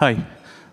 Hi.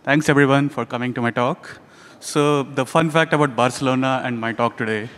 Thanks, everyone, for coming to my talk. So the fun fact about Barcelona and my talk today,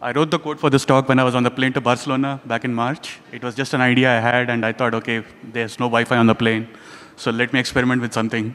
I wrote the code for this talk when I was on the plane to Barcelona back in March. It was just an idea I had, and I thought, OK, there's no Wi-Fi on the plane, so let me experiment with something.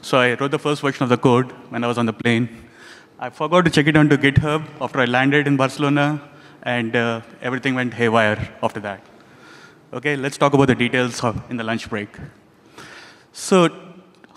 So I wrote the first version of the code when I was on the plane. I forgot to check it onto GitHub after I landed in Barcelona, and uh, everything went haywire after that. OK, let's talk about the details in the lunch break. So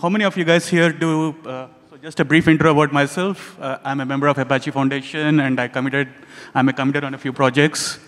how many of you guys here do, uh, so just a brief intro about myself. Uh, I'm a member of Apache Foundation, and I committed, I'm a committed on a few projects.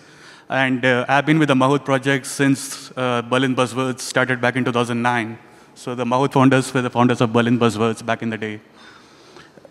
And uh, I've been with the Mahout project since uh, Berlin Buzzwords started back in 2009. So the Mahout founders were the founders of Berlin Buzzwords back in the day.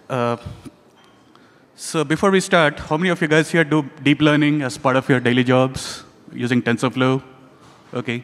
Uh, so before we start, how many of you guys here do deep learning as part of your daily jobs using TensorFlow? Okay.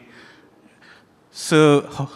So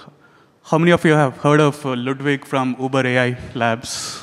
how many of you have heard of uh, Ludwig from Uber AI Labs,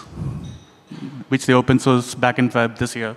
which they open source back in Feb this year?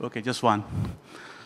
Okay, just one.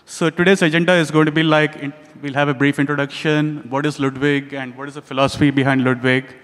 So today's agenda is going to be like, we'll have a brief introduction, what is Ludwig, and what is the philosophy behind Ludwig,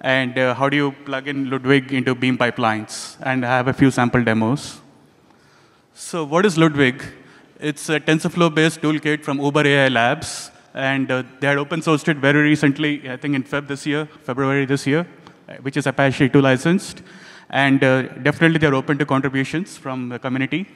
and uh, how do you plug in Ludwig into Beam pipelines, and I have a few sample demos. So what is Ludwig? It's a TensorFlow-based toolkit from Uber AI Labs, and uh, they had open sourced it very recently, I think in Feb this year, February this year, uh, which is Apache 2 licensed. And uh, definitely they're open to contributions from the community.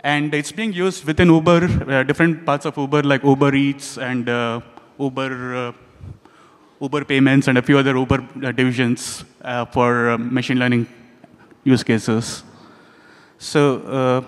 And it's being used within Uber, uh, different parts of Uber, like Uber Eats and uh, Uber, uh, Uber Payments and a few other Uber divisions for machine learning use cases. So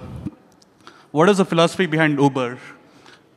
what is the philosophy behind Uber?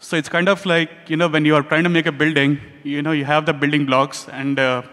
So it's kind of like, you know, when you are trying to make a building, you know, you have the building blocks and uh,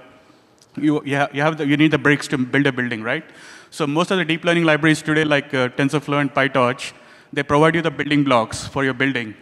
you, you, have, you, have the, you need the bricks to build a building, right? So most of the deep learning libraries today, like uh, TensorFlow and PyTorch, they provide you the building blocks for your building.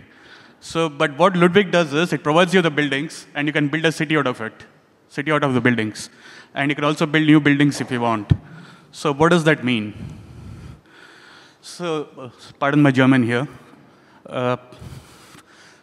So, but what Ludwig does is it provides you the buildings, and you can build a city out of it, city out of the buildings. And you can also build new buildings if you want. So what does that mean? So, uh, pardon my German here. Uh,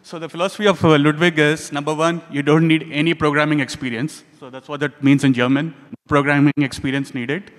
so the philosophy of Ludwig is, number one, you don't need any programming experience. So that's what that means in German, programming experience needed.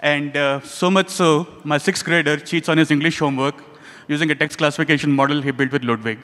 And uh, so much so, my sixth grader cheats on his English homework using a text classification model he built with Ludwig.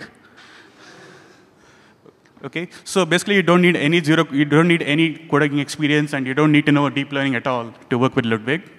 Okay, so basically you don't need any zero, you don't need any coding experience, and you don't need to know deep learning at all to work with Ludwig.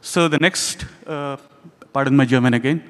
So the next, uh, pardon my German again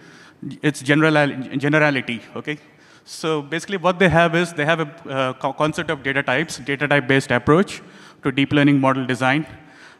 it's general, generality, okay? So basically what they have is they have a uh, concept of data types, data type-based approach to deep learning model design.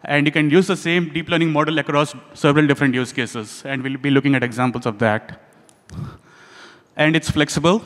And you can use the same deep learning model across several different use cases. And we'll be looking at examples of that. And it's flexible.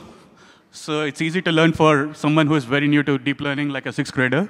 So it's easy to learn for someone who is very new to deep learning, like a sixth grader.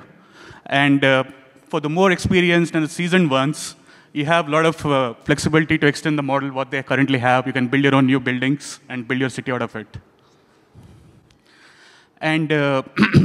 And uh, for the more experienced and seasoned ones, you have a lot of uh, flexibility to extend the model, what they currently have. You can build your own new buildings and build your city out of it. And, uh,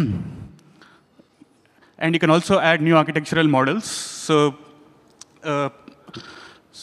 and you can also add new architectural models. So uh,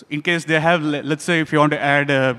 in case they have, let's say if you want to add, uh,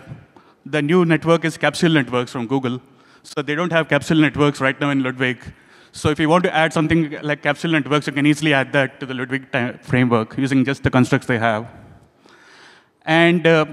the new network is capsule networks from Google. So they don't have capsule networks right now in Ludwig. So if you want to add something like capsule networks, you can easily add that to the Ludwig framework using just the constructs they have. And uh,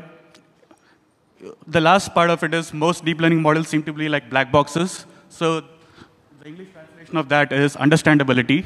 the last part of it is most deep learning models seem to be like black boxes. So the English translation of that is understandability.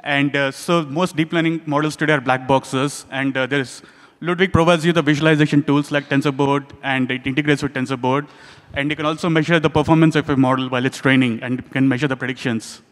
And uh, so most deep learning models today are black boxes. And uh, there's Ludwig provides you the visualization tools like TensorBoard, and it integrates with TensorBoard. And you can also measure the performance of a model while it's training, and you can measure the predictions.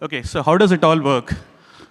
OK, so how does it all work?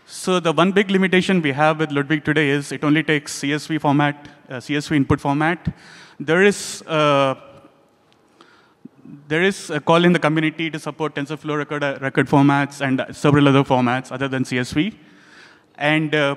So the one big limitation we have with Ludwig today is it only takes CSV format, uh, CSV input format. There is uh, there is a call in the community to support TensorFlow record, uh, record formats and several other formats other than CSV. And uh,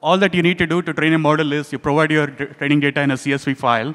all that you need to do to train a model is you provide your training data in a CSV file.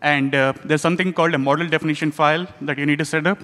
And uh, there's something called a model definition file that you need to set up.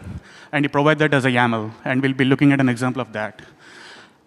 And you provide that as a YAML. And we'll be looking at an example of that.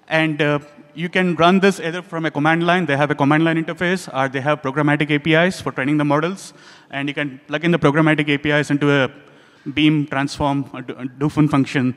And uh, you can run this either from a command line. They have a command line interface, or they have programmatic APIs for training the models. And you can plug in the programmatic APIs into a beam transform, DoFn function,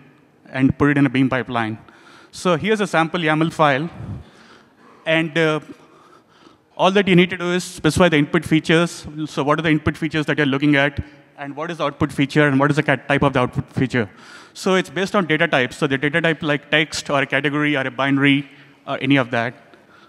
and put it in a Beam pipeline. So here's a sample YAML file. And uh, all that you need to do is specify the input features. So what are the input features that you're looking at? And what is the output feature? And what is the type of the output feature? So it's based on data types. So the data type like text or a category or a binary or any of that.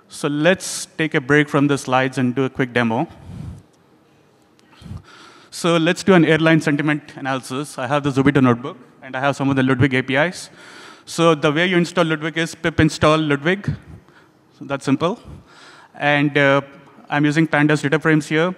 So let's take a break from the slides and do a quick demo. So let's do an airline sentiment analysis. I have the Jupyter notebook, and I have some of the Ludwig APIs. So the way you install Ludwig is pip install Ludwig. That's simple. And uh, I'm using pandas data frames here.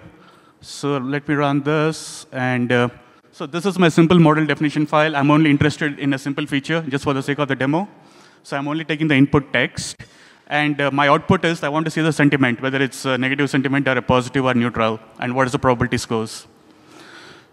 So let me run this. And uh, so this is my simple model definition file. I'm only interested in a simple feature, just for the sake of the demo. So I'm only taking the input text. And uh, my output is I want to see the sentiment, whether it's a negative sentiment or a positive or neutral, and what is the probability scores.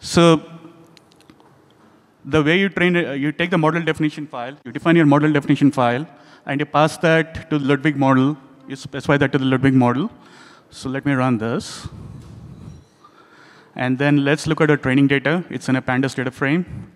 So the way you train, uh, you take the model definition file, you define your model definition file, and you pass that to the Ludwig model. You specify that to the Ludwig model. So let me run this. And then let's look at the training data. It's in a pandas data frame.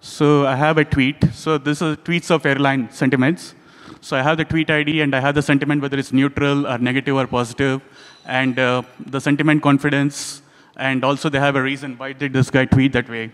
So I have a tweet. So this is tweets of airline sentiments. So I have the tweet ID, and I have the sentiment, whether it's neutral or negative or positive, and uh, the sentiment confidence, and also they have a reason why did this guy tweet that way.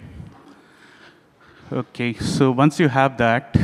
Okay, so once you have that,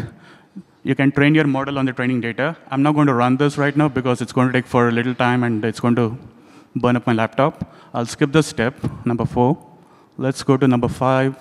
you can train your model on the training data. I'm not going to run this right now because it's going to take for a little time and it's going to burn up my laptop. I'll skip this step, number four. Let's go to number five.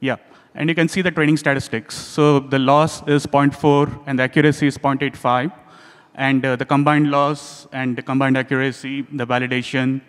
Yeah, and you can see the training statistics. So the loss is 0.4 and the accuracy is 0.85 and uh, the combined loss and the combined accuracy, the validation,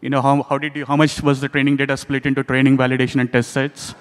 you know, how, how, did you, how much was the training data split into training, validation, and test sets?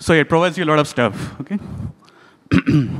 So it provides you a lot of stuff, okay?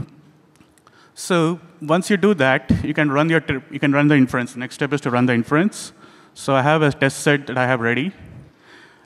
so once you do that, you can run your you can run the inference. Next step is to run the inference. So I have a test set that I have ready.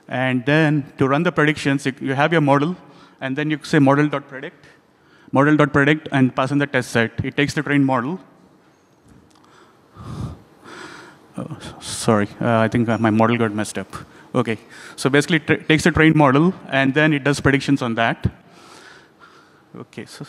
And then to run the predictions, you have your model, and then you say model.predict model.predict and pass in the test set. It takes the trained model. Oh, sorry, uh, I think uh, my model got messed up. Okay, so basically it takes a trained model and then it does predictions on that. Okay, so,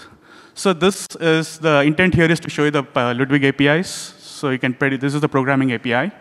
so this is the intent here is to show you the uh, Ludwig APIs. So you can predict, this is the programming API.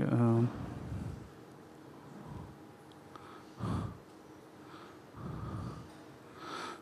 Um,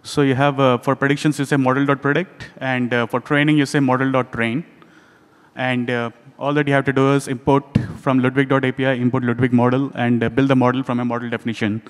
So you have, uh, for predictions, you say model.predict, and uh, for training, you say model.train. And uh, all that you have to do is import from ludwig.api, import Ludwig model, and uh, build the model from a model definition.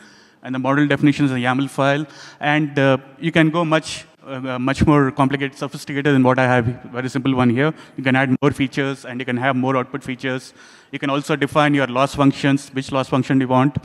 And the model definition is a YAML file, and uh, you can go much uh, much more complicated, sophisticated than what I have. Very simple one here. You can add more features, and you can have more output features. You can also define your loss functions, which loss function you want.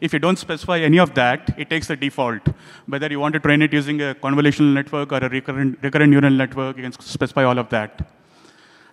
If you don't specify any of that, it takes the default. Whether you want to train it using a convolutional network or a recurrent, recurrent neural network, you can specify all of that.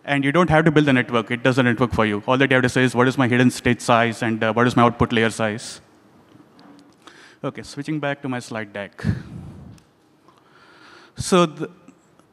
And you don't have to build the network. It does the network for you. All that you have to say is, what is my hidden state size and uh, what is my output layer size? OK, switching back to my slide deck. So the,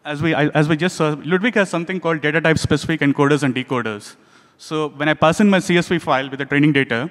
as, we, as we just saw, Ludwig has something called data type specific encoders and decoders. So when I pass in my CSV file with the training data,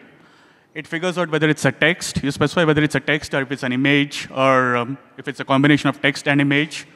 it figures out whether it's a text. You specify whether it's a text or if it's an image or um, if it's a combination of text and image.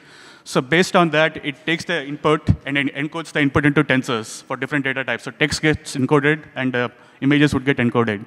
So based on that, it takes the input and then encodes the input into tensors for different data types. So text gets encoded and uh, images would get encoded.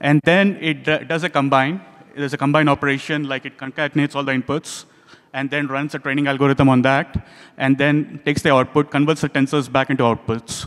And then it does a combine. There's a combine operation, like it concatenates all the inputs and then runs a training algorithm on that, and then takes the output, converts the tensors back into outputs.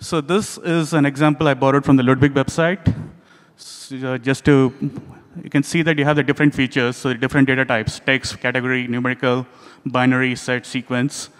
So this is an example I borrowed from the Ludwig website. So, uh, just to, you can see that you have the different features, so the different data types, text, category, numerical, binary, set, sequence.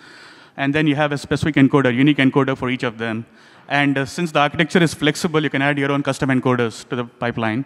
And then you have a specific encoder, unique encoder for each of them. And uh, since the architecture is flexible, you can add your own custom encoders to the pipeline.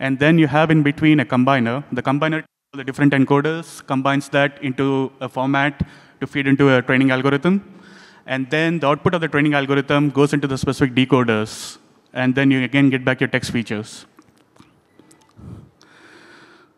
And then you have in between a combiner. The combiner, the different encoders, combines that into a format to feed into a training algorithm. And then the output of the training algorithm goes into the specific decoders. And then you again get back your text features.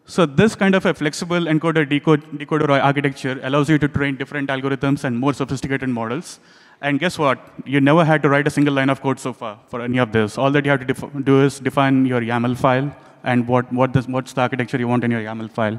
So this kind of a flexible encoder decode, decoder architecture allows you to train different algorithms and more sophisticated models. And guess what? You never had to write a single line of code so far for any of this. All that you have to do is define your YAML file and what, what this, what's the architecture you want in your YAML file.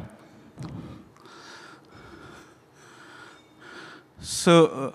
So, uh,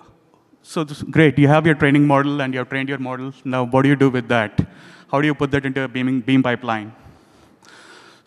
so great. You have your training model and you have trained your model. Now, what do you do with that? How do you put that into a beaming, beam pipeline?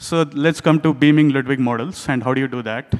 So let's come to beaming Ludwig models and how do you do that?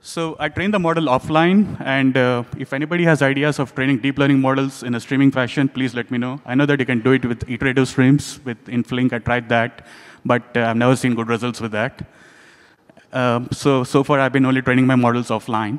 So I train the model offline, and uh, if anybody has ideas of training deep learning models in a streaming fashion, please let me know. I know that you can do it with iterative streams with in Flink. I tried that, but uh, I've never seen good results with that. Um, so, so far, I've been only training my models offline.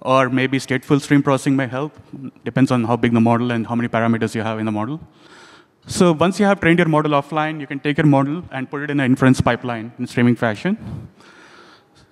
Or maybe stateful stream processing may help. Depends on how big the model and how many parameters you have in the model. So once you have trained your model offline, you can take your model and put it in an inference pipeline in streaming fashion.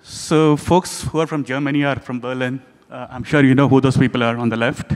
So folks who are from Germany or from Berlin, uh, I'm sure you know who those people are on the left.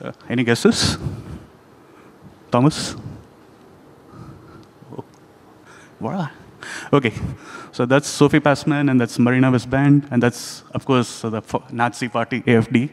Uh, any guesses? Thomas? Oh. Voila. Okay, so that's Sophie Passmann, and that's Marina Weisband, and that's, of course, the Nazi party, AFD.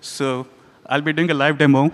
So I'll be doing a live demo.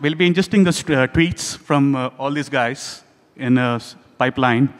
We'll be ingesting the uh, tweets from uh, all these guys in a pipeline,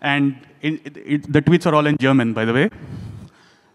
and it, it, the tweets are all in German, by the way.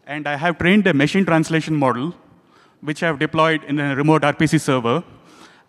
And I have trained a machine translation model, which I have deployed in a remote RPC server.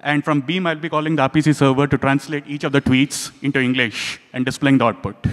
And from Beam, I'll be calling the RPC server to translate each of the tweets into English and displaying the output.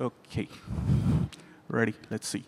OK. Ready. Let's see.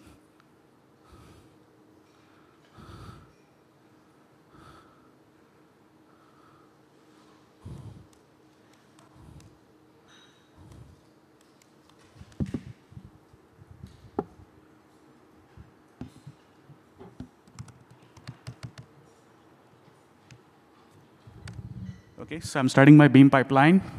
Okay, so I'm starting my Beam pipeline.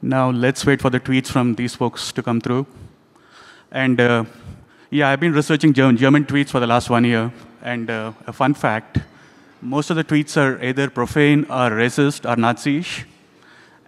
Now let's wait for the tweets from these folks to come through. And uh, yeah, I've been researching German, German, tweets for the last one year. And uh, a fun fact, most of the tweets are either profane or racist or Nazi-ish.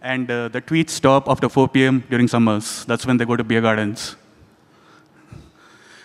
And uh, the tweets stop after 4 p.m. during summers. That's when they go to beer gardens.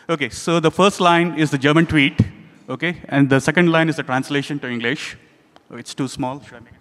Okay, so the first line is the German tweet, okay? And the second line is the translation to English. Oh, it's too small. Should I make it?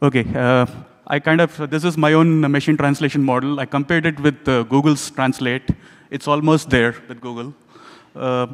Okay, uh, I kind of, this is my own machine translation model. I compared it with uh, Google's Translate. It's almost there with Google. Uh,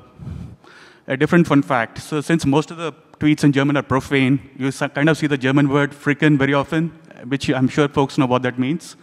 a different fun fact. So since most of the tweets in German are profane, you kind of see the German word fricken very often, which I'm sure folks know what that means.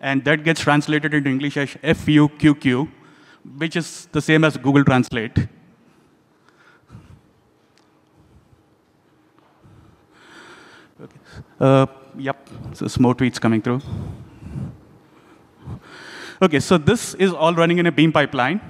And that gets translated into English as F-U-Q-Q, which is the same as Google Translate. Uh, yep, so some more tweets coming through. OK, so this is all running in a Beam pipeline.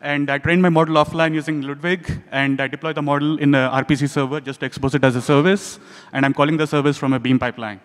And I trained my model offline using Ludwig, and I deploy the model in a RPC server just to expose it as a service. And I'm calling the service from a Beam pipeline.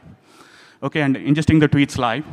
OK, and ingesting the tweets live.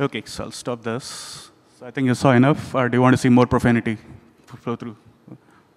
OK, so I'll stop this. So I think you saw enough, or do you want to see more profanity flow through?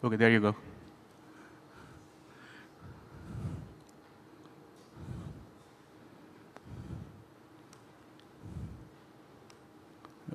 OK, there you go.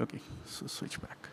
OK, so switch back.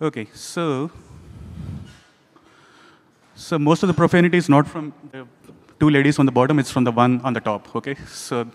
OK, so so most of the profanity is not from the two ladies on the bottom, it's from the one on the top. OK, so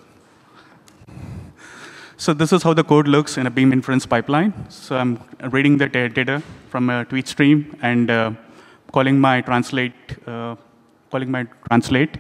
so this is how the code looks in a Beam inference pipeline. So I'm reading the data from a tweet stream and uh, calling my translate, uh, calling my translate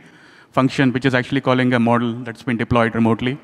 function, which is actually calling a model that's been deployed remotely.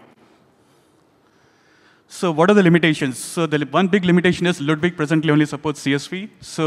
So what are the limitations? So the one big limitation is Ludwig presently only supports CSV. So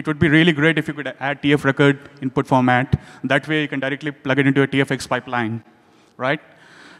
it would be really great if you could add TF record input format. That way you can directly plug it into a TFX pipeline, right?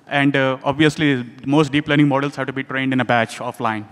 And uh, obviously, most deep learning models have to be trained in a batch offline.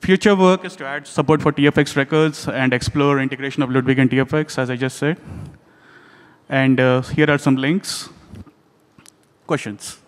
Future work is to add support for TFX records and explore integration of Ludwig and TFX, as I just said. And uh, here are some links. Questions?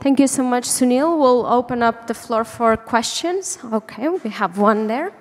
Thank you so much, Suneel. We'll open up the floor for questions. Okay, we have one there.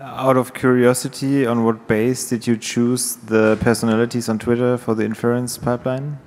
Out of curiosity, on what base did you choose the personalities on Twitter for the inference pipeline?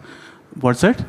What's that?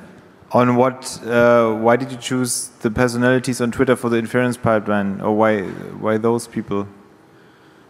On what? Uh, why did you choose the personalities on Twitter for the inference pipeline, or why? Why those people?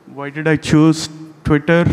Why did I choose Twitter?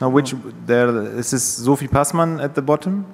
Now, which there is this is Sophie Passmann at the bottom?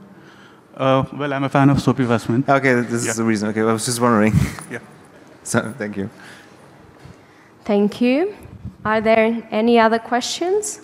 Uh, well, I'm a fan of Sophie Passmann. Okay, this Yeah. is the reason. Okay, I was just wondering. Yeah. so, thank you. Thank you. Are there any other questions?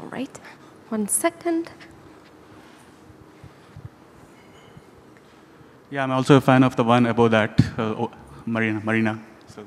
All right, one second. Yeah, I'm also a fan of the one above that, uh, oh, Marina. Marina. So,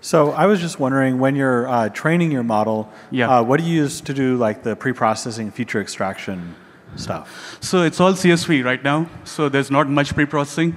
So I was just wondering, when you're uh, training your model, Yeah. uh, what do you use to do like the pre-processing, feature extraction stuff? so it's all CSV right now. So there's not much pre-processing.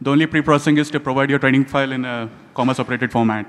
The only pre-processing is to provide your training file in a comma-separated format.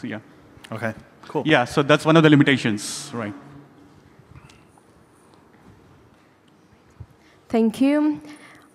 So yeah. Okay, cool. Yeah, so that's one of the limitations, right? Thank you.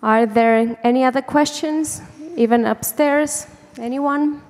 Are there any other questions, even upstairs? Anyone?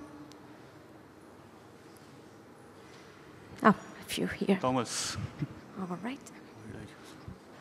Oh, a few here. Thomas. All right.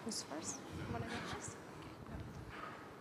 Who's first? Wanna go first?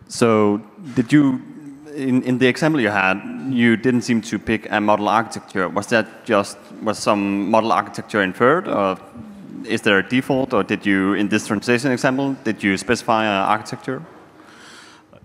So did you, in, in the example you had, you didn't seem to pick a model architecture. Was that just, was some model architecture inferred, or is there a default, or did you, in this translation example, did you specify an architecture?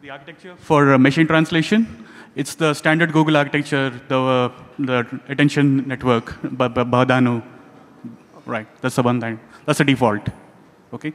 The architecture for uh, machine translation, it's the standard Google architecture, the, uh, the attention network, B- B- Bahdanau. Right, that's the one thing. That's the default. Okay?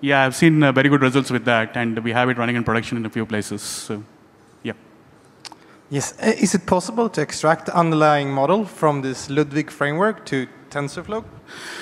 Yeah, I've seen uh, very good results with that, and we have it running in production in a few places. So, yeah. Yes. Uh, Is it possible to extract the underlying model from this Ludwig framework to TensorFlow?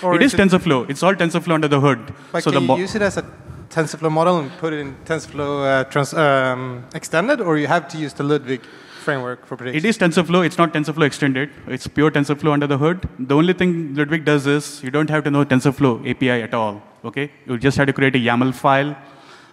Or it is TensorFlow. It's all TensorFlow under the hood. But so can the mo- you use it as a TensorFlow model and put it in TensorFlow uh, um, extended, or you have to use the Ludwig framework for prediction? It is TensorFlow. It's not TensorFlow extended. It's pure TensorFlow under the hood. The only thing Ludwig does is you don't have to know TensorFlow API at all. Okay, you just have to create a YAML file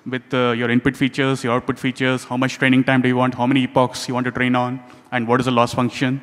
with uh, your input features, your output features, how much training time do you want, how many epochs you want to train on, and what is the loss function.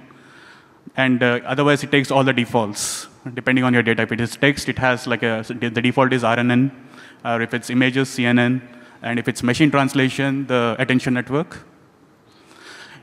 And uh, otherwise, it takes all the defaults depending on your data. If it is text, it has like a the default is RNN, or if it's images, CNN, and if it's machine translation, the attention network.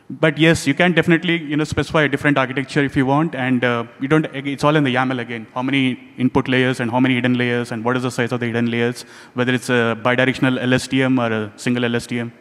But yes, you can definitely you know, specify a different architecture if you want, and uh, you don't, it's all in the YAML again. How many input layers and how many hidden layers, and what is the size of the hidden layers, whether it's a bidirectional LSTM or a single LSTM.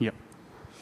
Yeah.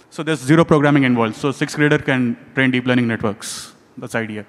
So there's zero programming involved. So sixth grader can train deep learning networks. That's the idea.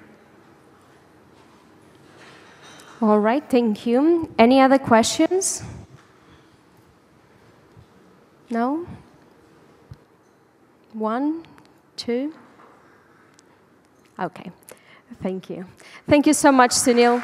All right, thank you. Any other questions? No? One, two? Okay, thank you. Thank you so much, Suneel.